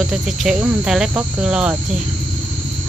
cô tôi thì chơi mình thấy lấy bóc cửa lọ thì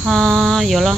ha vô lo.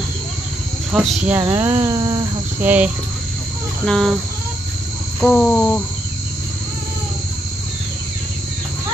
Học xe nữa à, học xe nó à. cô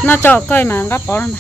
nó cho coi mà gấp bỏ mà.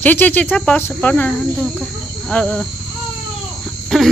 Chị chị chị, sắp bỏ bỏ nó ờ ờ.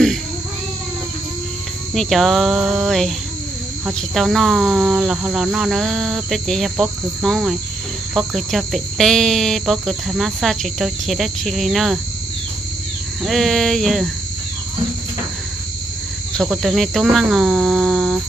Nè trời họ chỉ tao nó là họ là nó nữa. Bé tí bỏ cứ mong ấy. Bỏ cứ cho bé tê bỏ cứ thay massage chỉ tao chỉ đã chỉ lên nữa ê, giờ. Số của tôi này tôi mang ngò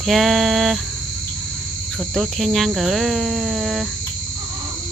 thế số tôi thiên nhang gỡ.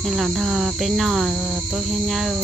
Nên là nó, bên nó, tôi thiên nhang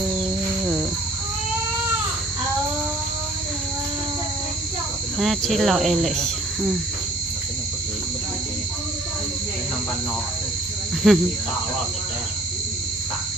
Nè chỉ lọi lại ừ.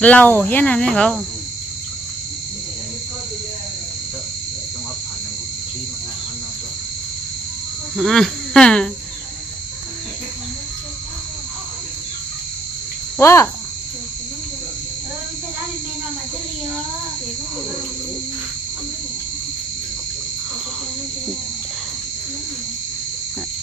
lâu thế này mới không wow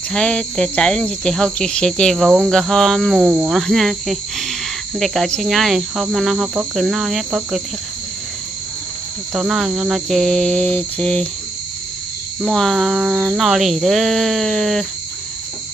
thế để trái thì chỉ hậu chỉ sẽ chỉ vào cái ho mù. Nha để cả chị nhai ho mà nó ho bó cứ nó nhé bó cứ thế tao nó nó chỉ chỉ mua nó lì đó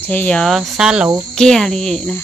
thì giờ xa lẩu kia đi nè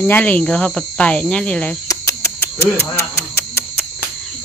nhá liền cái họ bật bài nhá liền lại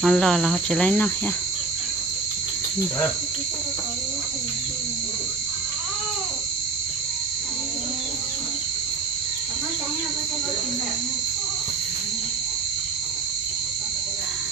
nó lo là họ chỉ lấy nó nha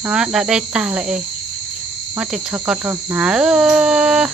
đó đã đây ta lại. Mất thì cho con rồi. Nở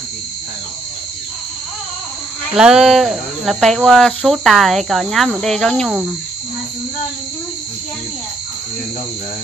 lơ là phải qua số tà lại có nhá một đây gió đông cái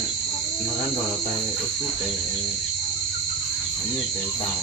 nó gắn vào tay ở chút để như để tàu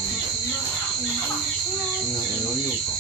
nó nó nhu cầu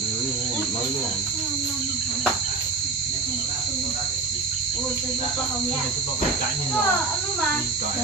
nó như mới là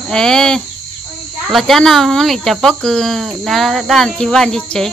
ê là cha nào không lịch chả bóc cứ đã đàn chỉ van chỉ chế.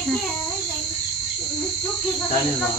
Ta nên nói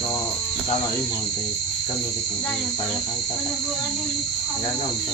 cho ta nói im hồn thì cân cái cũng phải là hai ta cái đó mình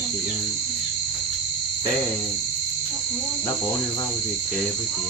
đã bỏ nên vào thì kể với chị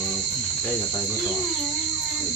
đây là tay mới còn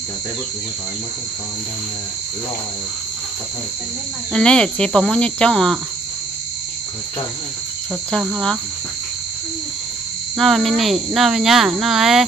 giờ tay bất cứ mới phải mới không còn đang lo có thể anh ấy chỉ bỏ mua nhớ cháu à trăng cho cha hả? Nó mà mình nè nó mà nhá nó ấy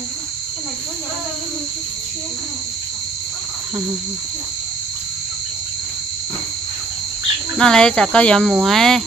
nó lấy chả có gió mùa ấy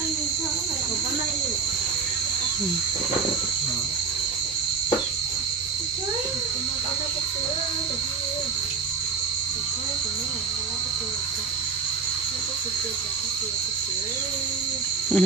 Ừ.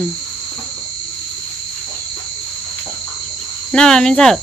nó mà mình sợ.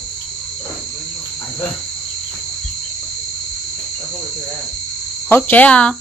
Hỗ trợ à.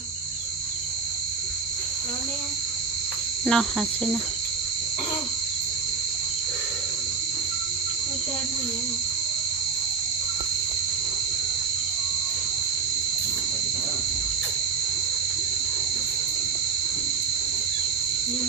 Nó hả xin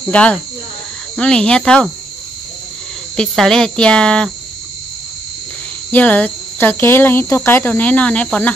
gờ nó liền hết thôi. Bị sợ lấy tia. Giờ là chờ kế là những tôi cái đồ này nó này bọn nó.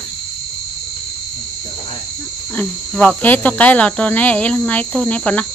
Vỏ kế tôi cái là đồ này ấy là này tôi này bọn nó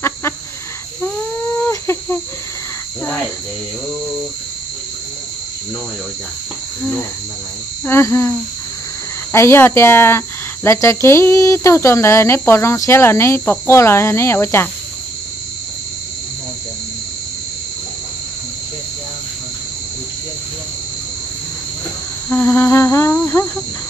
nói đây đều nói rồi chả nói mà lấy. Ấy giờ thì là chờ kế tôi trong đời này bỏ trong xe là này bỏ cô là này ở chả.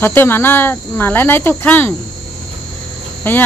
Rồi tôi mà nói thật mà lấy lấy tôi khăn Thấy giờ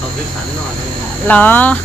không biết sẵn rồi lo.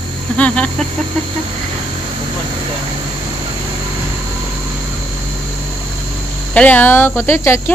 Cái liệu ờ, của tôi chờ kia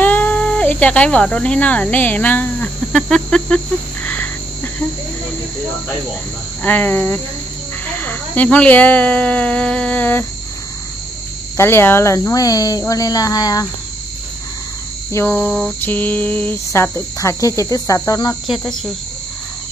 ít chờ cái vỏ đôn thế nào là nè mà. Ờ. À nên phong lia cái liệu là nuôi, ô lên là hay à? Yo chỉ sa tự thả kia chỉ tự sa to nó kia đó chỉ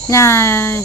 nhà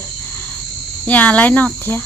nhà lấy nó. Thế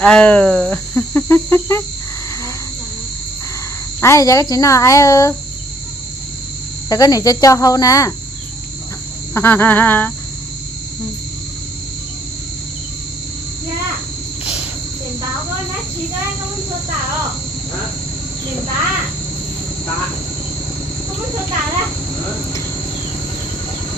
ờ. Ai giờ cái chuyện nào ai ơ? Giờ cái này cho cho hâu nè Báo coi nhá, chị đây không muốn cho tả rồi. hả? Tiền tá, ta không muốn cho tả đây.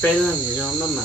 tên là người nhóm đó mà.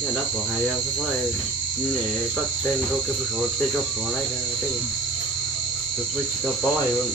Nhà đất của hai em có phải nhẹ có tên có cái số tên cho của lấy cái cái gì tôi phải chỉ có bỏ rồi không?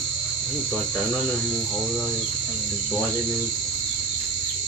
Toàn trở nó nên mua hộ rồi bỏ cho nên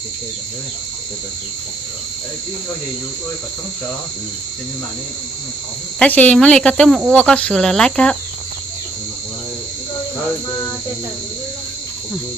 cái cái đó đấy cái đó có tôi có ừ. Cho nên ta chỉ muốn lấy cái tấm mua có sửa là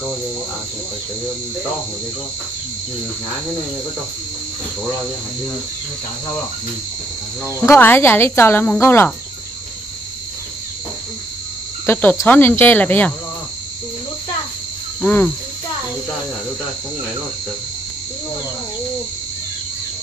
có gì à thì phải tới to hồ gì có. Nhưng nhá thế này có to. Số lo chứ hả? Chứ nó cả lâu rồi. Ừ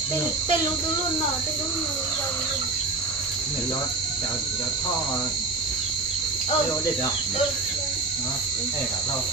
lâu có ai giờ đi cho là mong câu lọ tôi tổ chó nên chơi là bây giờ lo tù nút ta, ừ nút ta, lúc ta là lúc ta không ngày lo được tù luôn hổ. Tên tên lúc tù luôn nọ, tên lúc luôn. này do cho cho tho Ờ, vô đi được ừ. đó hay cả lâu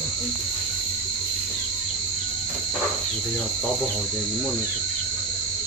thì bây giờ to bộ hồ thì những món này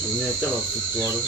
đúng như chắc là sụt qua đúng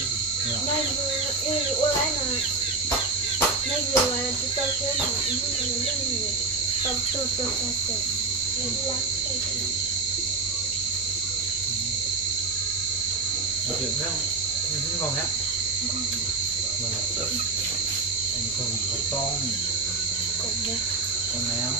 Này vừa, ừ, ô lái nè. Này vừa là tụi tao kêu mà, ừ, ừ, ừ, ừ. Tao tụi tụi tao kêu. Này vừa lái, tao kêu. Chuyện không? Không còn nhá anh còn có con Cộng với. con mèo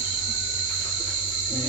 cái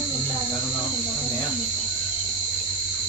nó nó con mèo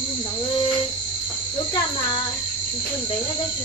Nhưng đó ơi, lúc ra mà mình đấy là đấy thì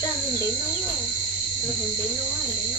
ta mình đến nó rồi mình đến nó mình đến nó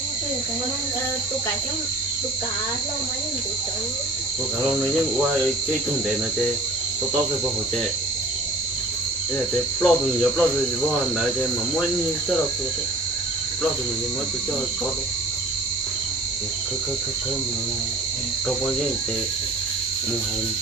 Ờ, tôi cả chứ tôi cả lâu mấy mình tự tự tôi cả lần nữa nhưng qua cái trung đề là thế tôi to cái bộ hồ thế thế thế plot mình giờ plot mình vô hành đại thế mà muốn như thế là tôi thế. Plot mình mà tôi cho có đó khơ khơ khơ khơ mà có bao nhiêu thế. Mua hai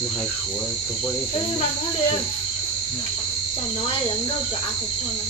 mua hai số có bao nhiêu ừ thế nói không lắm.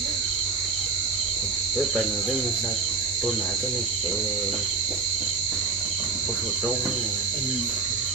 Mình sao tôi nãy cái này này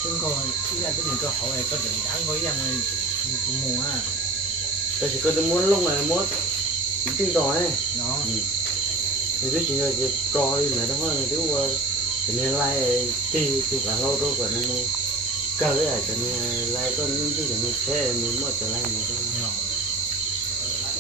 chúng coi cái cơ hội có đáng với em mùa à tôi chỉ có tôi muốn lúc này muốn cái đỏ này đó. Thì tôi chỉ là cái trò đi này đó thôi chứ qua cho nên lại thì chụp cả lâu đâu còn nên cái này cho nên lại có những cái cho nên xe mình mới trở lại một cái.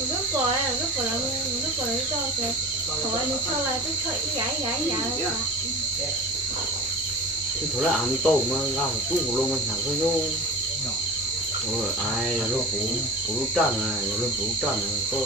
Rất rồi rất rồi là rất rồi là cho kìa. Hỏi đi sau lại tôi thấy giải giải giải thì thôi là ăn tổ mà gạo của luôn mà chẳng có vô rồi ai là lúc phủ phủ trần là lúc phủ trần này có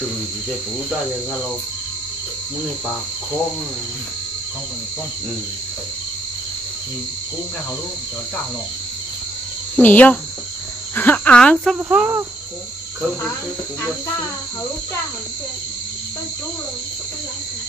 chừng gì cái phủ trần này ra lâu muốn bà này không còn con ừ. Thì cũng cái hậu luôn cho cao rồi nhỉ yo à sắp ho không ăn ăn ra họ lúc ra họ chơi con chú luôn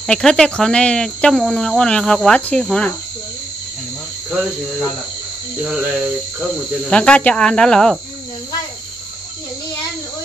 này khơi tết khó này trong một ngày ôn này học quá chi hả mới khơi thì là là lần cá cho ăn đã lỡ. Ừ,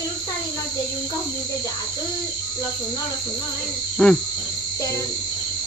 lúc là là ấy. Ừ.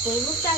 Rồi lúc là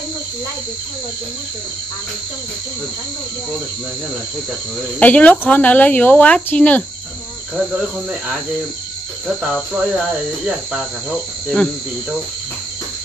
cái cái là lúc khó nữa là vô quá chi nữa khơi tới không mẹ à thì cái tàu ploi ra thì giặc bà cả thôi thì mình bị đâu.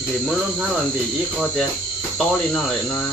Thì muốn lúc nào làm thì ít có tiền to lên nó lại nó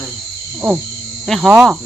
ồ này ho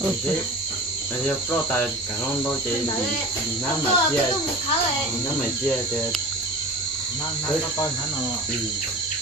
ừ thì là giờ pro tài cả non đâu chị nó nó mà chia cái nó mà chia thì nó nó có con nó nó? Ừ.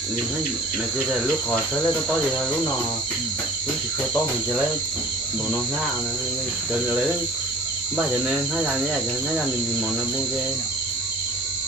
Mình thấy mẹ chỉ là lúc họ tới lấy to gì lúc nào lúc chỉ khơi to mình chỉ lấy bộ nó ngã rồi lấy ba giờ nên hai lần như vậy hai lần mình mòn nó mua cái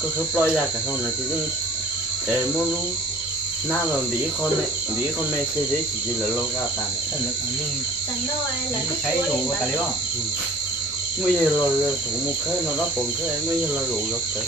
có khớp lôi ra cả không là chỉ để mua luôn na rồi đi con mẹ đi con mẹ sẽ dễ chỉ là lâu ra tàn. Tần đâu ai là cái đồ tài liệu mấy giờ là thủ một cái nó đó còn cái mấy giờ là rủ được đấy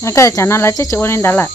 nó cái chả nó lấy chiếc chỗ lên đó là.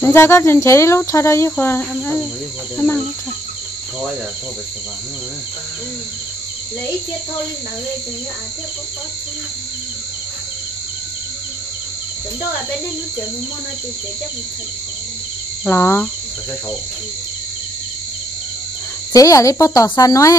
Mình ra có trên chế đi lúc cho đây khoa em Không, em mang lúc cho. Thôi là thôi vàng nữa Ừ. Lấy chết thôi nào chừng như à tiếp có có chứ là bên đây nó chuyện mua nó chỉ chỉ chắc mình thật lo chế bắt đầu san nói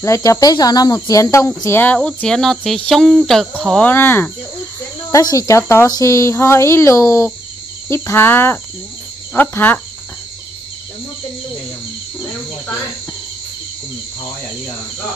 lấy cho bé cho nó một chiến đông chế u chế nó chế sống trở khó nè ta chỉ cho tao chỉ họ ít ít phá ít phá.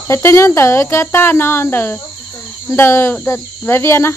Thế tôi nhớ tới cái ta nó từ từ về viên á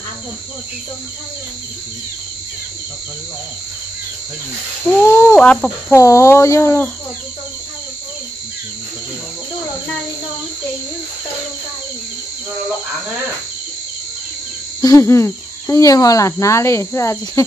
오, 아퍼퍼, 열로. nhiều hoa là na đi ra chứ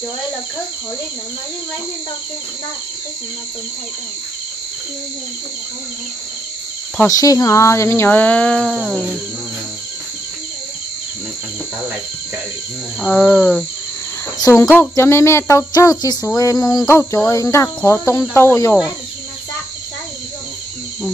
rồi là khớp khó lên nữa mấy mấy nhân đâu cái đó cái gì mà tồn tại rồi như xí hả? Vậy mình nhớ. Ờ. Xuống gốc cho mẹ mẹ tao chơi chỉ xuống em muốn gốc cho em gác khó tông tao rồi ừ.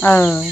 Ờ.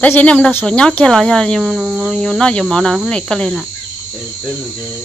Tại chỉ nên đâu số nhóc kia là cho nhiều nhiều nó nhiều món nào không này cái lên nè. để để mình cái,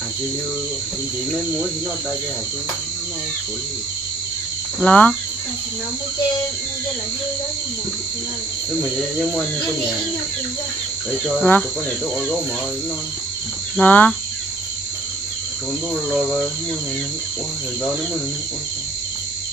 à chỉ như chỉ chỉ muốn thì nó ta cái hạt nó lo. Nhưng mà cái lo. Chúng tôi lo. lo mua này nó rồi đó nó mua này nó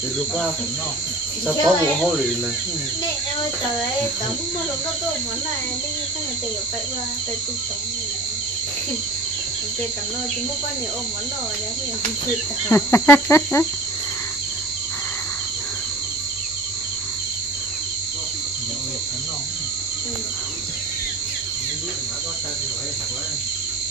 thì lúc qua sao có một hố lì này nè ơi trời tao muốn mua lồng đó tôi muốn là đi cái này tiền phải qua phải tu sống này tao nói chỉ muốn con này ôm món đồ đấy thì không chịu nó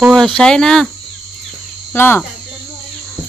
bùa say nè. Lo.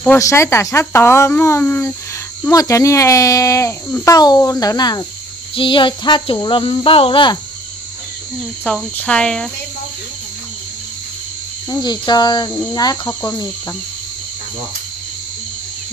Bùa say tại sao to mua mua cho nên bao đó nè chỉ cho cha chủ làm bao đó. Xong say cái gì cho nhái khó có mì bằng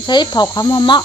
thấy phọc không mà nó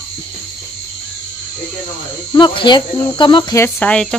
ấy mất thiệt có mất thiệt sai cho.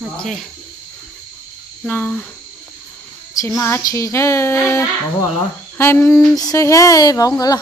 Ok. Nó chỉ mà chỉ đấy hai sơ hết bóng cái là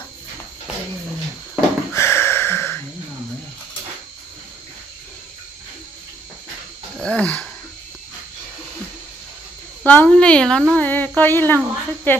lâu này là nó có ít lần thế chứ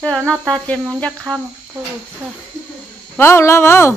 chứ nó ta chỉ muốn chắc khăm vào, lo vào.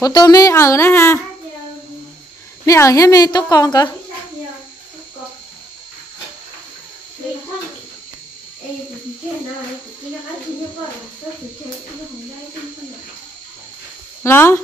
Của tôi mới ở đó ha. Mới ở hết mới tốt con cơ. Lo.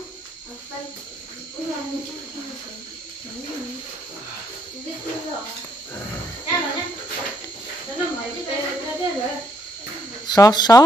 Xó xó.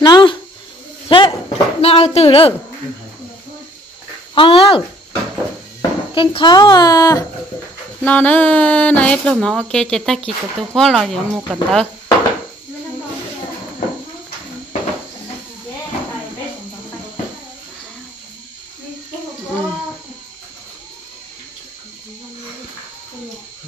Nó, thế, nó ở từ đâu? Ờ cái khó à nó nó nó ép luôn mà ok chỉ ta kỹ tụi tôi khó là giờ mua cần tơ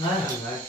nói thằng này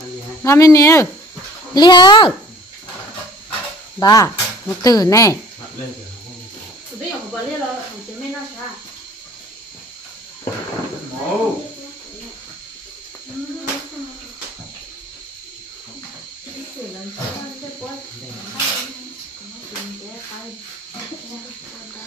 anh gì hả làm gì nè liêu bà, một từ nè.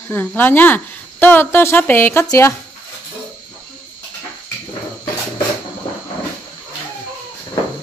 Mấy lo nhá. Tôi tôi sắp về cắt chưa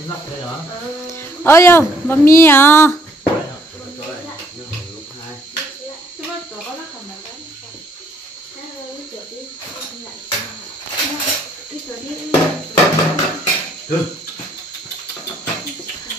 nắp thế hả ôi yo bà mi à?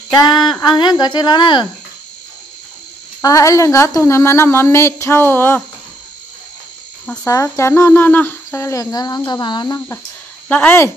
Cha, ăn hết cái gì lo nào? À anh lên cái tủ này mà nó mà mệt thâu à. Mà sao cha, nó nó nó. Sao liền cái nó cái mà nó cái là ê!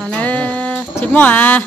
À nè chị mua à?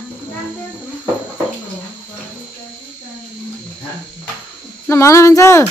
Nó mà làm bây giờ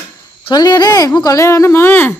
cho đi, không có lia nó mà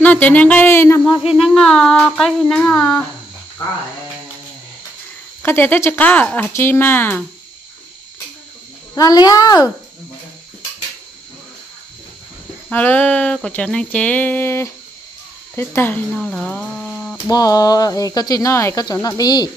nó chỉ nên cái nó mà phi năng à cái phi năng à cái để tới chỉ cá à chị mà. Là liao alo cô cho năng chế thế ta đi nó là bò ấy có chuyện nói có chỗ nó đi?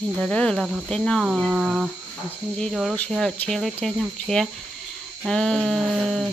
Nhìn thấy đó là nó tên nó xin đi đồ lúc xe chia lấy trên nhau chia ờ.